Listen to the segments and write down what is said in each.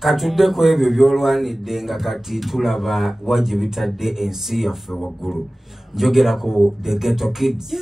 katudde ku ebyo byolwanidde nga kati tulaba wagye bitadde ensi yaffe waggulu. Njogera ku the ghetto kids.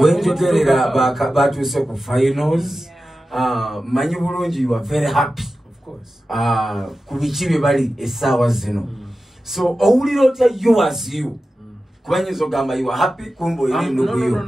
Wenjogerera batuuse ku finals. Ah, manyi bulungi you are very happy. Of course. Ah, ku biki bye bali essaawa zino. Mm. so owulira otya you as you? Mm. kubanyinza ogamba you are happy kumba oyina ennugu yo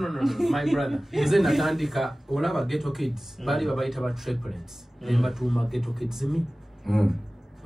my brother. Nze natandika olaba ghetto kids Mm. baali babayita ba triplets. Nembatuuma ghetto kids Mm.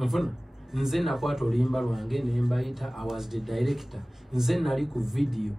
Nfuna nze nakwata oluyimba lwange nembayita i was the director. Nze nali ku video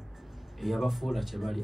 eyabafuula kyebali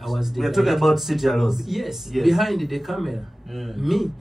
yes, Yes. behind the camera. Mm. me.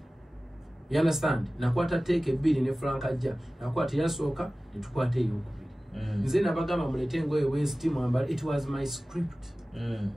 You understand? Nakwata teeka ebbiri ne frank ajja nakwata eyasooka netukwata eyokubiri Mm. nze nabagamba mulete engoye bwenziti mwambala it was my script. Mm.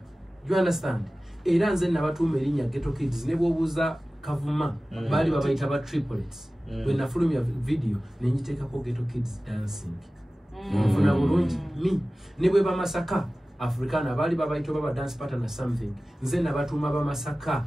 you understand? Era nze nabatuuma erinnya ghetto kids ne bwobuuza kavuma Mm. bali babayita ba triplets Mm. bwe nafulumya video nenyiteekako ghetto kids dancing Mm. nfuna bulungi mi ne bwe bamasaka africana baali babayita oba ba dance pattern or something nze nabatuuma bamasaka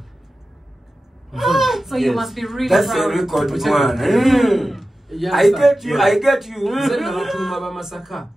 Nfuna- So you Yes. must be really that's a record one. mwana Mm. yes, i get you Yeah. i get you nze nabatuuma bamasaka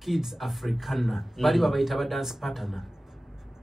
kids africana bali Mm. babayita ba dance pattern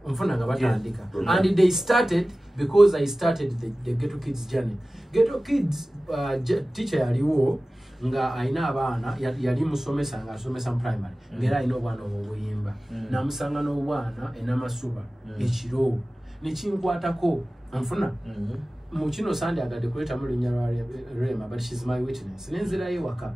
nfuna nga batandika Yeah. and they started because i started the, the ghetto kids journey ghetto kids uh, teacher yaliwo nga alina abaana ya- yali musomesa nga asomesa mu primary Mm. ngaera alina obwana obwo obuyimba Mm. namusanga n'obwana enamasuba Mm. ekiro nekinkwatako nfuna Mm. mu kino sande agadde kuletamu linnya lwa Re- rema but shes my witness nenzirayo waka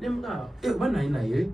nemuga oba naye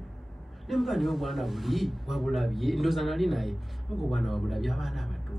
naye nemuga naye obwana buli wabulabye ndoza nali naye muga obwana wabulabye abaana abato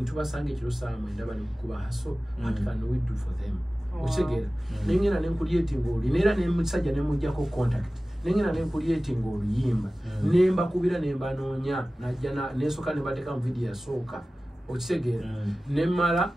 ntubasanga ekiro saa mwenda bali kukuba haso what Mm. can we do for them Wow. okitegeera Mm. nengenda nenkulyetinga oli neera nemusajja nemugjako contact nengenda nenkulyetinga oluyimba Mm. nembakubira nembanoonya najja na- nesooka nembateeka mu vidiyo yasooka okitegeera nemala ne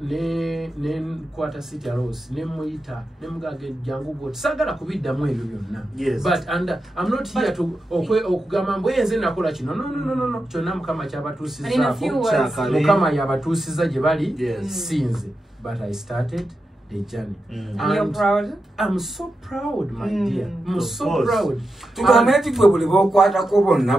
nenkwata city alos nemuyita nemugaga jangu bwoti sagala kubiddamu ebyo byonna. Yes. but and i'm not here to okwe- okugamba mbwe enze nakola kino. No no no no no. Kyonna mukama kyabatuusizaako mukama yabatuusiza gye bali. Yes. sinze. But i started the journey Mm. And you're proud? i'm so proud my Mm. dear i'm Of so course. proud tugambe nti gwe buli bokwatako bonna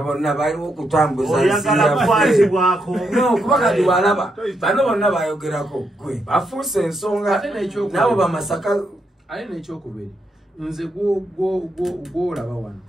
bonna baliwo okutambuza nsi oyagala yaffe. kukwatibwako no kuba kati walaba bano bonna bayogerako gwe bafuuse ensonga Ate n'ekyokubiri. nabo bamasaka ate nekyokubiri nze gwo- gwo- gwo- gwolaba wano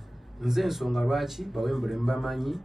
nze ensonga lwaki bawembule mbamanyi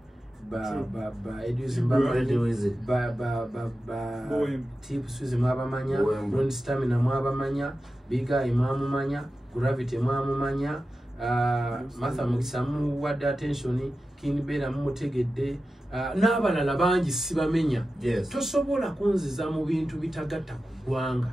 ba- ba- ba Edwards mbamanyi Edwards. ba- ba- ba- ba- Bowembe. Tip Suzy mwabamanya. Ron stamina mwabamanya bigai mwamumanya gravity mwamumanya ah, martha mugisa muwadde attention kinbera mumutegedde ah, n'abalala bangi sibamenya Yes. tosobola kunziza mu bintu bitagatta ku ggwanga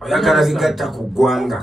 oyagala bigatta ku ggwanga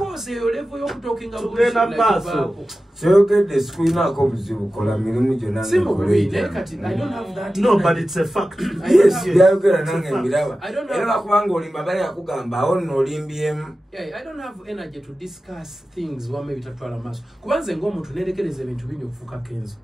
Tugenda maaso. kyoyogedde sikulinaako buzibu kola mirimu gyonna si mu bubi naye nekuleeta. kati i don't have that No, but energy. it's a fact. yes byayogera nange mbiraba I don't know. era bakubanga olimba bale yakugamba awo nno olimbyemu Yeah, i don't have energy to discuss things wame bitatwala maaso kuba nze ngaomuntu nerekereza ebintu bingi okufuuka kenzo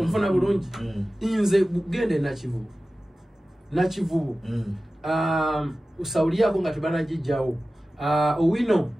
onfuna bulungi Mm. nze gende nakivubu nakivubu Mm. um, usawuliyako nga tebanagijjawo uh, owino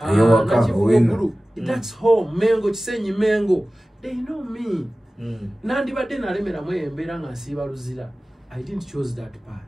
uh, Ey'ewaka, Nakivubu Owino. Gulu. Mm. thats home mengo kisenyi mengo they know me Mm. nandibadde nalemeramu eyo embeera nga nsiiba luzira i didn't chose that part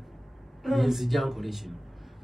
nenzija nkole kino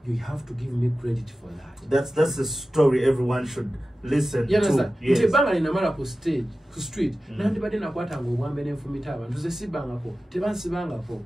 you have to give me credit for that That's that's a story everyone should listen understand? to. Yes. ebbanga linamala ku stage ku street Mm. nandibadde nakwatanga obwambe nenfumita abantu ze sibbangako tebansibangako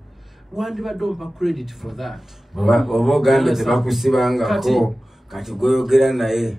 wandibadde ompa credit for that oba Yes, tebakusibangako Kati- gweyogera naye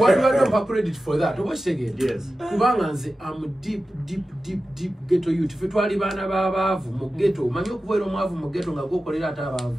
wandibadde ompa credit for that oba kitegeera Yes. kubanga nze am deep deep deep deep ghetto youth fe twali baana b'abaavu mu ghetto omanyi okubeera omwavu mu ghetto nga gwokolera ate abaavu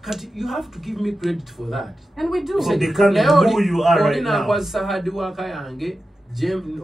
kati you have to give me credit for that And we do. So becoming Naye who oli- you are oli right now. nankwazisa hard work yange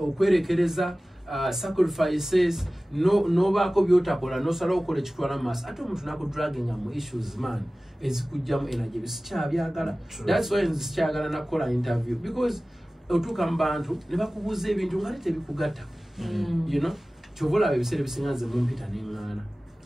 okwerekereza uh, sacrifices no- nobaako byotakola nosalawo okukola ekitwala mu maaso. Ate omuntu nakudraginga mu issues man ezikugjamu energy. Ebyo sikyabyagala True. thats why nze sikyagala nakukola interview. Because otuuka mu bantu ne bakubuuza ebintu nga ate tebikugatta. Mm. you know? Kyova olaba ebiseera ebisinga nze mumpita neŋŋaana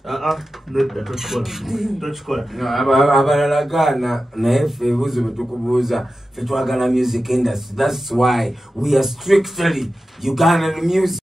Ah, ah, No, abalala gaana naye ffe ebibuuzo bwetukubuuza ffe twagala music industry. Thats why we are strictly ugandan music